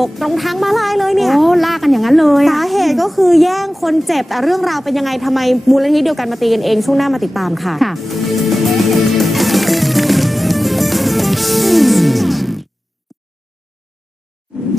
ตกตรงทางม้าลายเลยเนี่ย โอ้ลากกันอย่างนั้นเลยสาอะเหตุก็คือแย่งคนเจ็บแต่เรื่องราวเป็นยังไงทำไมมูลนิธิเดียวกันมาตีกันเอง ช่วงหน้ามาติดตามค่ะ ค่ะ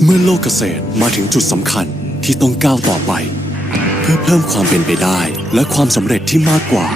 เมื่อโลกเกษตรมาถึงจุดสำคัญที่ต้องก้าวต่อไป เพื่อเพิ่มความเป็นไปได้ และความสำเร็จที่มากกว่า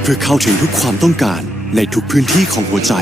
เพื่อเข้าถึงทุกความต้องการในทุกพื้นที่ของหัวใจ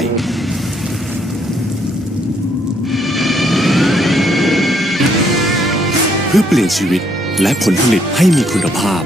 พื่อเปลี่ยนชีวิตและผลผลิตให้มีคุณภาพ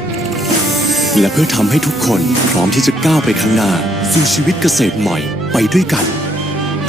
และเพื่อทำให้ทุกคนพร้อมที่จะก้าวไปข้างหน้า สู่ชีวิตเกษตรใหม่ไปด้วยกัน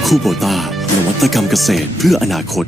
คูโบตานวัตกรรมเกษตรเพื่ออนาคต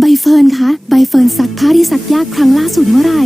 ใบเฟิร์นคะใบเฟิร์นซักผ้าที่ซักยากครั้งล่าสุดเมื่อไหร่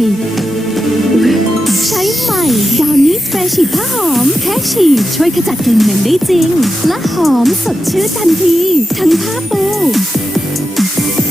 ใช้ใหม่ดาวนี้สเปรย์ฉีดผ้าหอม แค่ฉีดช่วยขจัดกลิ่นเหม็นได้จริง และหอมสดชื่นทันที ทั้งผ้าปู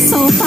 โซฟา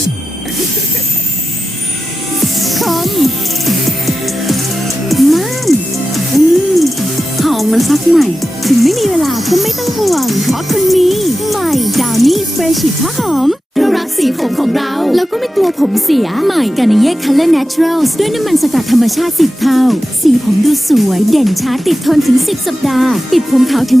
อมเหมันซักใหม่ ถึงไม่มีเวลาก็ไม่ต้องห่วง เพราะคุณมีใหม่ดาวนี่สเปรย์ฉีดผ้าหอมเรารักสีผมของเรา แล้วก็ไม่กลัวผมเสีย ใหม่กานิเย่คัลเลอร์เนเชอรัลด้วยน้ำมันสกัดธรรมชาติ10เท่า สีผมดูสวย เด่นช้าติดทนถึง 10 สัปดาห์ปิดผมขาวถึง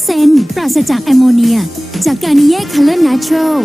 100%ปราศจากแอมโมเนีย จากกานิเย่คัลเลอร์เนเชอรัล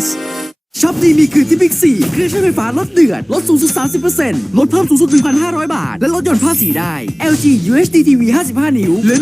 ช็อปดีมีคืนที่บิ๊กซีเครื่องใช้ไฟฟ้าลดเดือด ลดสูงสุด 30%ลดเพิ่มสูงสุด 1,500 บาท และลดหย่อนภาษีได้ LG UHD TV 55 นิ้วเหลือ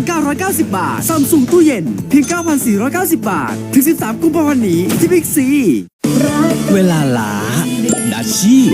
13,990 บาท Samsung ตู้เย็น เพียง 9,490 บาท ถึง 13 กุมภาพันธ์นี้ที่บิ๊กซีเวลาล้าดัชชี่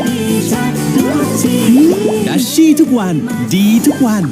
ดัชชี่ทุกวัน ดีทุกวัน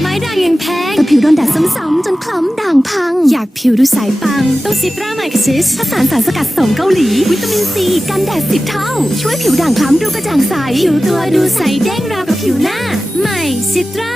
ไม้ด่างยังแพงแต่ผิวโดนแดดซ้ำๆจนคล้ำด่างพัง อยากผิวดูใสปัง ต้องซิตราไมคซิสผสานสารสกัดสมเกาหลี วิตามินซีกันแดดสิบเท่า ช่วยผิวด่างคล้ำดูกระจ่างใส ผิวตัวดูใสเด้งราวกับผิวหน้า ใหม่ซิตรา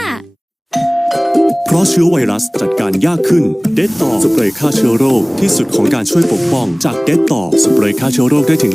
เพราะเชื้อไวรัสจัดการยากขึ้น เดตต่อสเปรย์ฆ่าเชื้อโรคที่สุดของการช่วยปกป้อง จากเดตต่อสเปรย์ฆ่าเชื้อโรคได้ถึง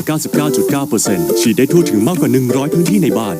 99.9%ฉีดได้ทั่วถึงมากกว่า 100 พื้นที่ในบ้าน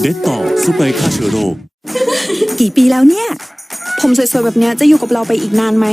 เดตต่อสเปรย์ฆ่าเชื้อโรค กี่ปีแล้วเนี่ย ผมสวยๆ แบบเนี้ยจะอยู่กับเราไปอีกนานไหม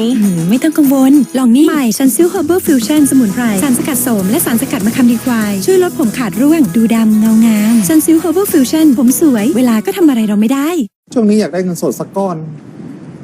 ไม่ต้องกังวล ลองนี่ใหม่ซันซิลเฮอร์เบอร์ฟิวชั่นสมุนไพร สารสกัดโสมและสารสกัดมะขามดีควาย ช่วยลดผมขาดร่วง ดูดำเงางามซันซิลเฮอร์เบอร์ฟิวชั่นผมสวย เวลาก็ทำอะไรเราไม่ได้ ช่วงนี้อยากได้เงินสดสักก้อน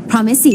พร้อมไหมสิ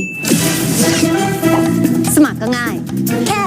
สมัครก็ง่าย แค่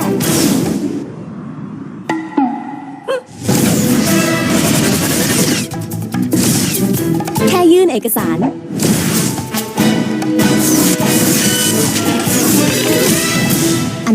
แค่ยื่นเอกสาร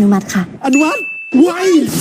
นุมัติค่ะ อนุวัตไว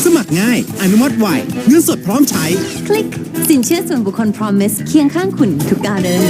สมัครง่าย อนุมัติไวเงินสดพร้อมใช้ คลิก สินเชื่อส่วนบุคคล Promise เคียงข้างคุณทุกก้าวเดิน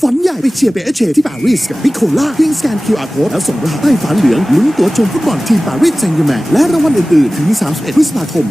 ฝันใหญ่ไปเชียร์เปเชที่ปารีสกับพิโคล่าเพียงสแกน QR Code แล้วส่งรหัสใต้ฝาเหลืองลุ้นตั๋วชมฟุตบอลทีมปารีสแซงต์แร์แมงและรางวัลอื่น ๆ ถึง 31 พฤษภาคม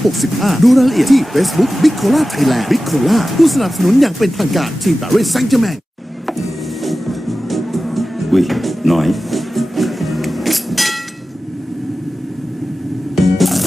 2565 ดูรายละเอียดที่ Facebook บิโคล่าไทยแลนด์บิโคล่าผู้สนับสนุนอย่างเป็นทางการทีมปารีสแซงต์แร์แมงอุ้ยน้อย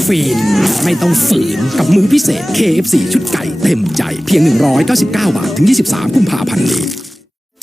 ฟินไม่ต้องฝืนกับมือพิเศษ KFC ชุดไก่เต็มใจเพียง 199 บาท ถึง 23 กุมภาพันธ์นี้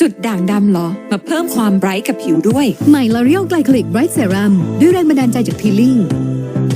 จุดด่างดำเหรอ มาเพิ่มความไบรท์กับผิวด้วย ใหม่ L'Oreal Glycolic Bright Serum ด้วยแรงบันดาลใจจากพีลิ่ง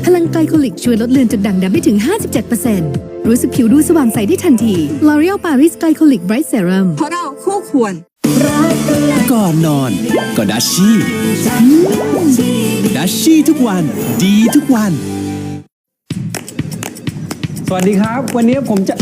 พลังไกลโคลิกช่วยลดเลือนจุดด่างดำได้ถึง 57%รู้สึกผิวดูสว่างใสได้ทันที L'Oreal Paris Glycolic Bright Serum เพราะเราคู่ควร ก่อนนอนก็ดัชชี่ดัชชี่ทุกวัน ดีทุกวัน สวัสดีครับ วันนี้ผมจะ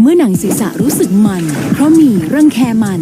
เมื่อหนังศีรษะรู้สึกมัน เพราะมีรังแคมัน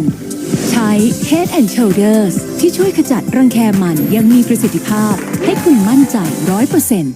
ใช้ Head and Shoulders ที่ช่วยขจัดรังแคมันอยังมีประสิทธิภาพ ให้คุณมั่นใจร้อยเปอร์เซ็นต์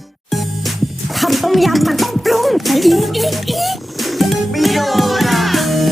ทำต้มยำมันต้องปรุงอีกอีกอีก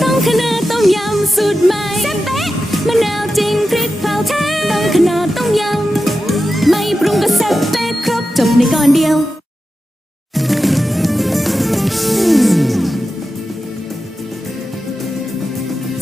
ต้องขนาดต้มยำสูตรใหม่แซ่บเป๊ะมะนาวจริงพริกเผาแท้ต้องขนาด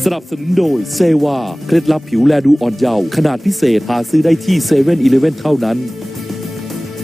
สนับสนุนโดยเซวาเคล็ดลับผิวแลดูอ่อนเยาว์ขนาดพิเศษหาซื้อได้ที่เซเว่นอีเลฟเเท่านั้น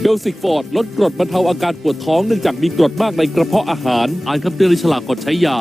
เบลสิกฟอร์ดลดกรดบรรเทาอาการปวดท้องเนื่องจากมีกรดมากในกระเพาะอาหาร อ่านคำเตือนในฉลากก่อนใช้ยา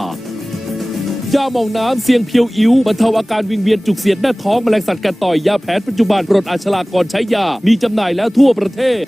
ยาหมองน้ำเสียงเพียวอิ้วบรรเทาอาการวิงเวียนจุกเสียดหน้าท้องแมลงสัตว์กัดต่อยยาแผนปัจจุบันปลดอาชญากรใช้ยา มีจำหน่ายแล้วทั่วประเทศ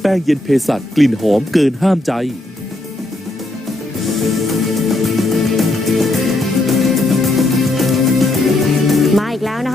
แป้งเย็นเพสัตกลิ่นหอมเกินห้ามใจ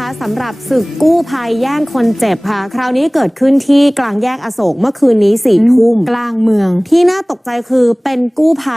นะคะสำหรับศึกกู้ภัยแย่งคนเจ็บค่ะ คราวนี้เกิดขึ้นที่กลางแยกอโศกเมื่อคืนนี้สี่ทุ่มกลางเมือง ที่น่าตกใจคือเป็นกู้ภัย